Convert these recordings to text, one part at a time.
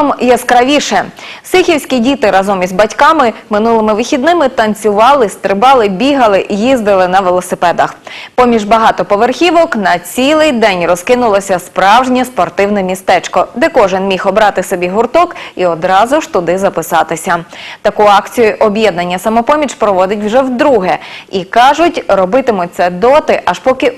спортом яскравіше. Сихівські діти разом із батьками минулими вихідними танцювали, стрибали, бігали, їздили на велосипедах. Поміж багатоповерхівок на цілий день розкинулося справжнє спортивне містечко, де кожен міг обрати собі гурток і одразу ж туди записатися. Таку акцію об'єднання самопоміч проводить вже вдруге і кажуть, робитимуть це доти, аж поки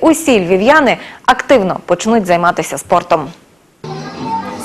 усі львів'яни активно почнуть займатися спортом.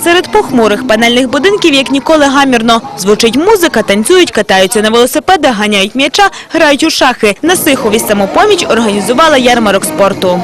Серед похмурих панельних будинків, як ніколи гамірно. Звучить музика, танцюють, катаються на велосипедах, ганяють м'яча, грають у шахи. На Сихові самопоміч організувала ярмарок спорту.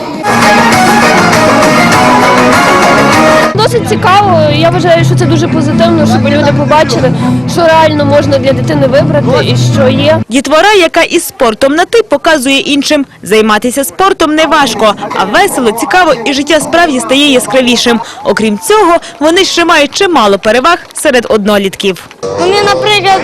Досить цікаво. Я вважаю, що це дуже позитивно, щоб люди побачили, що реально можна для дитини вибрати і що є. Дітвора, яка із спортом на ти, показує іншим. Займатися спортом не важко, а весело, цікаво і життя справді стає яскравішим. Окрім цього, вони ще мають чимало переваг серед однолітків. Вони, наприклад,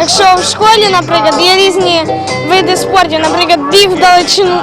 якщо в школі, наприклад, є різні види спортів, наприклад, біг далечину,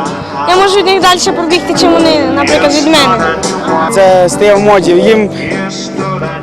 я можу від них далі пробігти, чим вони, наприклад, від мене. Це стає в моді. Їм,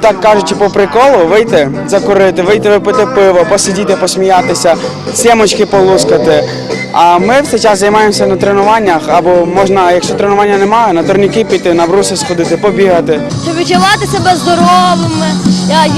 так кажучи, по приколу вийти, закурити, вийти випити пиво, посидіти, посміятися, сімочки полускати. А ми в цей час займаємося на тренуваннях, або можна, якщо тренування немає, на турніки піти, на бруси сходити, побігати. Щоб відчувати себе здоровими,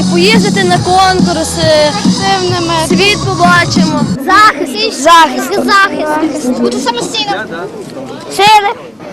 і поїздити на конкурси, активними, світ побачимо. Захист. Захист. Захист. Бути самостійно. Сили.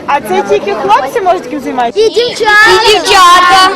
А це тільки хлопці можуть таким займатися? І дівчата. І дівчата.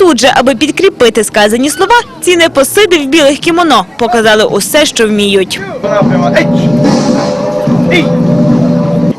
Тут же, аби підкріпити сказані слова, ці непосиди в білих кімоно показали усе, що вміють.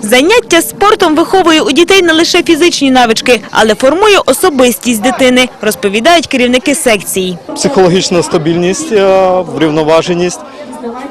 Заняття спортом виховує у дітей не лише фізичні навички, але формує особистість дитини, розповідають керівники секцій. психологічна стабільність, е, врівноваженість,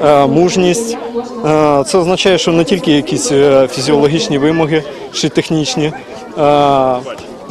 е, мужність. Е, Це означає, що не тільки якісь фізіологічні вимоги чи технічні.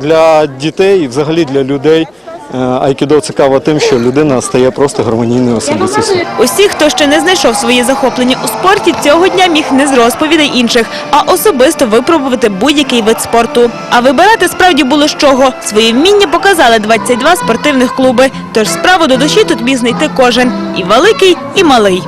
Для дітей і взагалі для людей е, айкідо цікаво тим, що людина стає просто гармонійною особистістю. Усі, хто ще не знайшов своє захоплення у спорті, цього дня міг не з розповідей інших, а особисто випробувати будь-який вид спорту. А вибирати справді було з чого. Свої вміння показали 22 спортивних клуби. Тож справу до душі тут міг знайти кожен – і великий, і малий.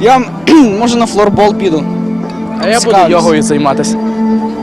Я може на флорбол піду. А я буду йогою займатися.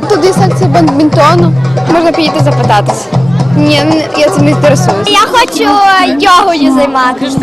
Тут є секція бадмінтону, можна підійти запитатися. Ні, я цим не інтересуюся. Я хочу йогою займатися.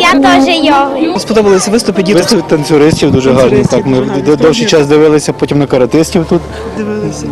Я теж йогою. Сподобалися виступи дітей. танцюристів дуже гарні. Так, ми довший час дивилися потім на каратистів тут. Дивилися.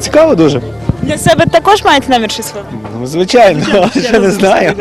Цікаво дуже. Для себе також маєте намір щось Ну, звичайно, ще не знаю.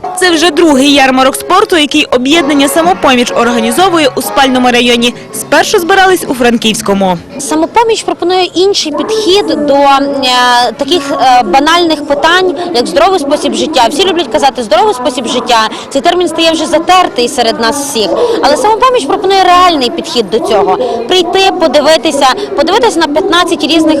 Це вже другий ярмарок спорту, який об'єднання «Самопоміч» організовує у спальному районі. Спершу збирались у Франківському. Самопоміч пропонує інший підхід до е, таких е, банальних питань, як здоровий спосіб життя. Всі люблять казати здоровий спосіб життя. Цей термін стає вже затертий серед нас всіх. Але самопоміч пропонує реальний підхід до цього: прийти, подивитися, подивитися на 15 різних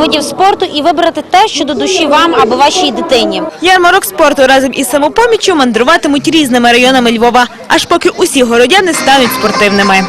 видів спорту і вибрати те, що до душі вам або вашій дитині. Ярмарок спорту разом із «Самопоміччю» мандруватимуть різними районами Львова, аж поки усі городяни стануть спортивними.